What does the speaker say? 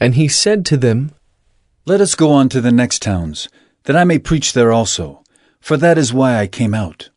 And he said to them, Let us go on to the next towns, that I may preach there also, for that is why I came out.